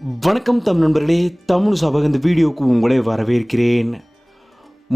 வணக்கம் தம் நண்பர்களே தமிழ் சபக இந்த வீடியோவுக்கு உங்களை வரவேற்கிறேன்.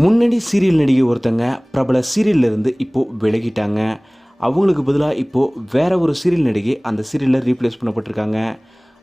முன்னணி சீரியல் நடிகை ஒருத்தங்க பிரபல சீரியல்ல இருந்து இப்போது விலகிட்டாங்க. அவங்களுக்கு பதிலாக இப்போது வேற ஒரு சீரியல் நடிகை அந்த சீரியலில் ரீப்ளேஸ் பண்ணப்பட்டிருக்காங்க.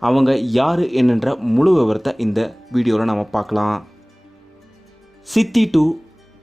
அவங்க யார் என்னன்ற முழு விவரத்தை இந்த வீடியோவில் நம்ம பார்க்கலாம். சித்தி டூ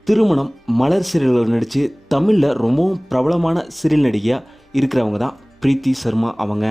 திருமணம் மலர் சீரியல்கள் நடித்து தமிழில் ரொம்பவும் பிரபலமான சீரியல் நடிகையாக இருக்கிறவங்க தான் பிரீத்தி சர்மா அவங்க.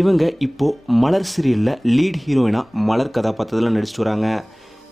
இவங்க இப்போது மலர் சீரியலில் லீட் ஹீரோயினாக மலர் கதாபாத்திரத்தில் நடிச்சிட்டு வராங்க.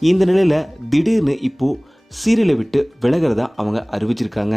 இந்த நிலையில் திடீர்னு இப்போது சீரியலை விட்டு விலகிறதா அவங்க அறிவிச்சிருக்காங்க.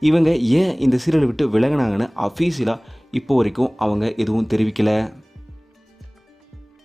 இவங்க ஏன் இந்த சீரியலை விட்டு விலகினாங்கன்னு அஃபீஷியலாக இப்போ வரைக்கும் அவங்க எதுவும் தெரிவிக்கலை.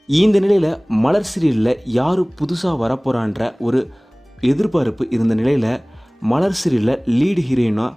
இந்த நிலையில் மலர் சீரியலில் யார் புதுசாக வரப்போகிறான்ற ஒரு எதிர்பார்ப்பு இருந்த நிலையில் மலர் சீரியலில் லீடு ஹீரோயினாக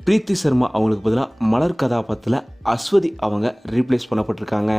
பிரீத்தி சர்மா அவங்களுக்கு பதிலாக மலர் கதாபாத்திரத்தில் அஸ்வதி அவங்க ரீப்ளேஸ் பண்ணப்பட்டிருக்காங்க.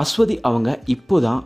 அஸ்வதி அவங்க இப்போதான்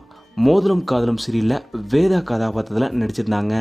மோதலும் காதலும் சீரியலில் வேதா கதாபாத்திரத்தில் நடிச்சிருந்தாங்க.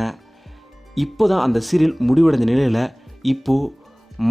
இப்போ தான் அந்த சீரியல் முடிவடைந்த நிலையில் இப்போது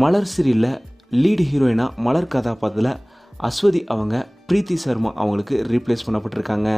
மலர் சீரியலில் லீடு ஹீரோயினாக மலர் கதாபாத்திரத்தில் அஸ்வதி அவங்க பிரீத்தி சர்மா அவங்களுக்கு ரீப்ளேஸ் பண்ணப்பட்டிருக்காங்க.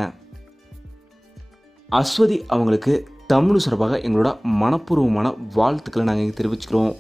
அஸ்வதி அவங்களுக்கு தமிழ் சார்பாக எங்களோட மனப்பூர்வமான வாழ்த்துக்களை நாங்கள் இங்கே தெரிவிச்சுக்கிறோம்.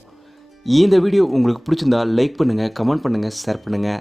இந்த வீடியோ உங்களுக்கு பிடிச்சிருந்தா லைக் பண்ணுங்கள் கமெண்ட் பண்ணுங்கள் ஷேர் பண்ணுங்கள்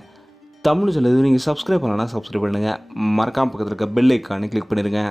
தமிழ் சொல்லுது நீங்கள் சப்ஸ்கிரைப் பண்ணலன்னா சப்ஸ்கிரைப் பண்ணுங்கள் மறக்காம பக்கத்தில் இருக்க பெல் ஐக்கானு கிளிக் பண்ணிடுங்க